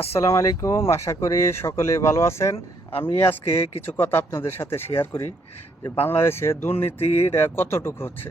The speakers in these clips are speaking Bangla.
আসসালামু আলাইকুম, আশা করি সকলে ভালো আছেন। আমি আজকে কিছু কথা আপনাদের সাথে শেয়ার করি যে বাংলাদেশে দুর্নীতির কতটুকু হচ্ছে।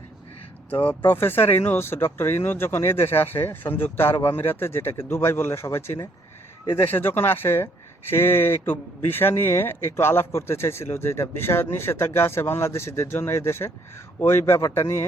তো প্রফেসর ইনুস, ডক্টর ইনুস যখন এ দেশে আসে, সংযুক্ত আরব আমিরাতে, যেটাকে দুবাই বললে সবাই চিনে, এ দেশে যখন আসে, সে একটু ভিসা নিয়ে একটু আলাপ করতে চাইছিল যে এটা ভিসা নিষেধাজ্ঞা আছে বাংলাদেশিদের জন্য এই দেশে। ওই ব্যাপারটা নিয়ে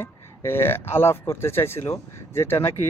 আলাপ করতে চাইছিল, যেটা নাকি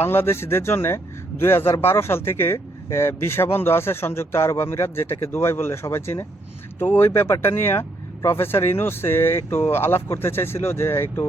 বাংলাদেশিদের জন্য দু হাজার বারো সাল থেকে ভিসা বন্ধ আছে সংযুক্ত আরব আমিরাত, যেটাকে দুবাই বললে সবাই চিনে। তো ওই ব্যাপারটা নিয়ে প্রফেসর ইনুস একটু আলাপ করতে চাইছিল যে একটু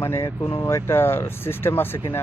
মানে কোনো একটা সিস্টেম আছে কিনা,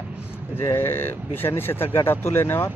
যে ভিসা নিষেধাজ্ঞাটা তুলে নেওয়ার।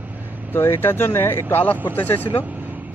তো এটার জন্য একটু আলাপ করতে চাইছিল।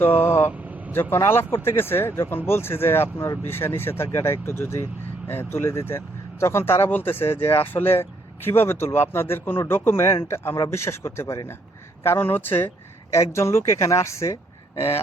তো যখন আলাপ করতে গেছে, যখন বলছে যে আপনার ভিসা নিষেধাজ্ঞাটা একটু যদি তুলে দিতেন, তখন তারা বলতেছে যে আসলে কীভাবে তুলবো? আপনাদের কোনো ডকুমেন্ট আমরা বিশ্বাস করতে পারি না। কারণ হচ্ছে একজন লোক এখানে আসছে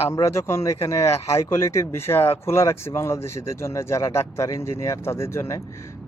আমরা যখন এখানে হাই কোয়ালিটির ভিসা খোলা রাখছি বাংলাদেশিদের জন্য, যারা ডাক্তার ইঞ্জিনিয়ার তাদের জন্য,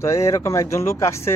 তো এরকম একজন লোক আসছে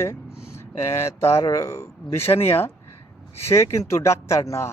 তার ভিসা নিয়া, সে কিন্তু ডাক্তার না,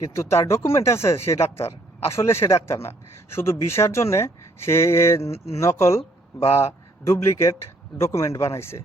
কিন্তু তার ডকুমেন্ট আছে, সে ডাক্তার। আসলে সে ডাক্তার না, শুধু ভিসার জন্যে সে নকল বা ডুপ্লিকেট ডকুমেন্ট বানাইছে।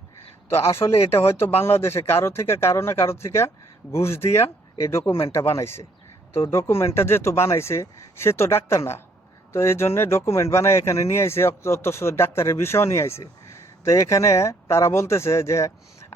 তো আসলে এটা হয়তো বাংলাদেশে কারও থেকে, কারও না কারও থেকে ঘুষ দিয়া এই ডকুমেন্টটা বানাইছে। তো ডকুমেন্টটা যেহেতু বানাইছে, সে তো ডাক্তার না। তো এই জন্য ডকুমেন্ট বানাই এখানে নিয়ে আইছে, অত ডাক্তারের বিষয় নিয়ে আইছে। তো এখানে তারা বলতেছে যে,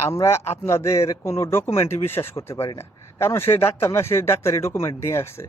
আমরা আপনাদের কোনো ডকুমেন্টই বিশ্বাস করতে পারি না। কারণ সে ডাক্তার না, সে ডাক্তারি ডকুমেন্ট নিয়ে আসছে।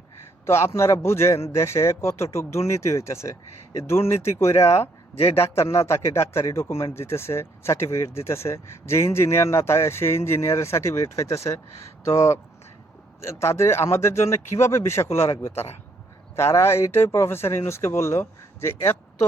তো আপনারা বুঝেন দেশে কতটুক দুর্নীতি হইতেছে। এই দুর্নীতি কইরা যে ডাক্তার না, তাকে ডাক্তারি ডকুমেন্ট দিতেছে সার্টিফিকেট দিতেছে। যে ইঞ্জিনিয়ার না তা সে ইঞ্জিনিয়ারের সার্টিফিকেট পাইতেছে। তো তাদের, আমাদের জন্য কীভাবে ভিসা খোলা রাখবে তারা? তারা এইটাই প্রফেসর ইউনুসকে বলল যে, এত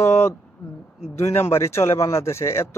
দুই নাম্বারই চলে বাংলাদেশে, এত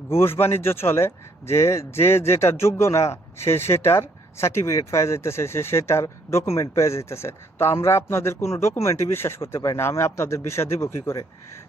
ঘুষ বাণিজ্য চলে যে যে যেটা যোগ্য না, সে সেটার সার্টিফিকেট পাওয়া যাইতেছে, সে সেটার ডকুমেন্ট পেয়ে যাইতেছে। তো আমরা আপনাদের কোনো ডকুমেন্টই বিশ্বাস করতে পারি না, আমি আপনাদের ভিসা দিব কী করে?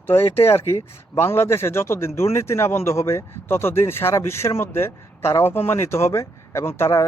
তো এটাই আর কি, বাংলাদেশে যতদিন দুর্নীতি না বন্ধ হবে, ততদিন সারা বিশ্বের মধ্যে তারা অপমানিত হবে এবং তারা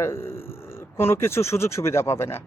কোনো কিছু সুযোগ সুবিধা পাবে না।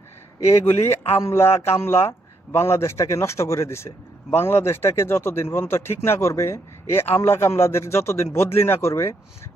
এগুলি আমলা কামলা বাংলাদেশটাকে নষ্ট করে দিছে। বাংলাদেশটাকে যতদিন পর্যন্ত ঠিক না করবে, এ আমলা কামলাদের যতদিন বদলি না করবে,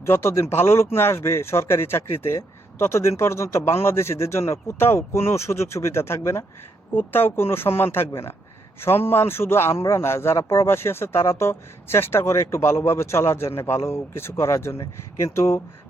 যতদিন ভালো লোক না আসবে সরকারি চাকরিতে, ততদিন পর্যন্ত বাংলাদেশিদের জন্য কোথাও কোনো সুযোগ সুবিধা থাকবে না, কোথাও কোনো সম্মান থাকবে না। সম্মান শুধু আমরা না, যারা প্রবাসী আছে তারা তো চেষ্টা করে একটু ভালোভাবে চলার জন্য, ভালো কিছু করার জন্য। কিন্তু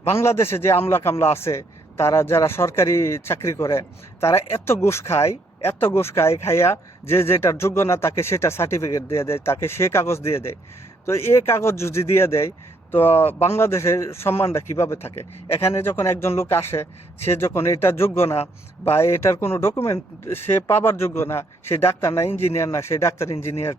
বাংলাদেশে যে আমলা কামলা আছে তারা যারা সরকারি চাকরি করে, তারা এত ঘুষ খায়, এত ঘুষ খায়, খাইয়া যে যেটার যোগ্য না তাকে সেটা সার্টিফিকেট দিয়ে দেয়, তাকে সে কাগজ দিয়ে দেয়। তো এ কাগজ যদি দিয়ে দেয় তো বাংলাদেশের সম্মানটা কীভাবে থাকে? এখানে যখন একজন লোক আসে, সে যখন এটা যোগ্য না বা এটার কোনো ডকুমেন্ট সে পাবার যোগ্য না, সে ডাক্তার না ইঞ্জিনিয়ার না, সে ডাক্তার ইঞ্জিনিয়ার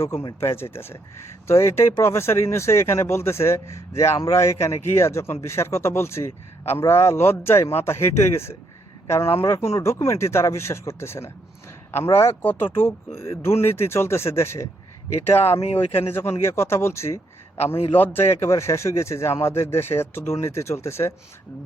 ডকুমেন্ট পেয়ে যাইতেছে। তো এটাই প্রফেসর ইউনুসে এখানে বলতেছে যে, আমরা এখানে গিয়া যখন বিশার কথা বলছি, আমরা লজ্জায় মাথা হেঁট হয়ে গেছে। কারণ আমরা কোনো ডকুমেন্টই তারা বিশ্বাস করতেছে না। আমরা কতটুক দুর্নীতি চলতেছে দেশে, এটা আমি ওইখানে যখন গিয়ে কথা বলছি আমি লজ্জায় একেবারে শেষ হয়ে গেছি যে আমাদের দেশে এত দুর্নীতি চলতেছে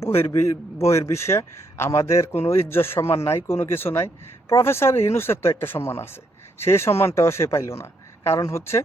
বহির বহির বিশ্বে আমাদের কোনো ইজ্জত সম্মান নাই, কোনো কিছু নাই। প্রফেসর ইউনুসের তো একটা সম্মান আছে, সেই সম্মানটাও সে পাইল না। কারণ হচ্ছে,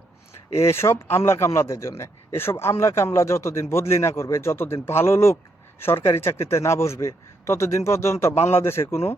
এসব আমলা কামলাদের জন্য। এসব আমলা কামলা যতদিন বদলি না করবে, যতদিন ভালো লোক সরকারি চাকরিতে না বসবে, ততদিন পর্যন্ত বাংলাদেশে কোনো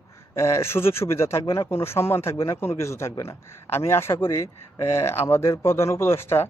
সুযোগ সুবিধা থাকবে না, কোনো সম্মান থাকবে না, কোনো কিছু থাকবে না। আমি আশা করি আমাদের প্রধান উপদেষ্টা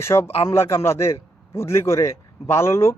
এসব আমলা কামলাদের বদলি করে ভালো লোক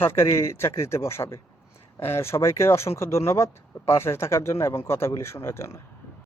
সরকারি চাকরিতে বসাবে। সবাইকে অসংখ্য ধন্যবাদ পাশে থাকার জন্য এবং কথাগুলি শোনার জন্য।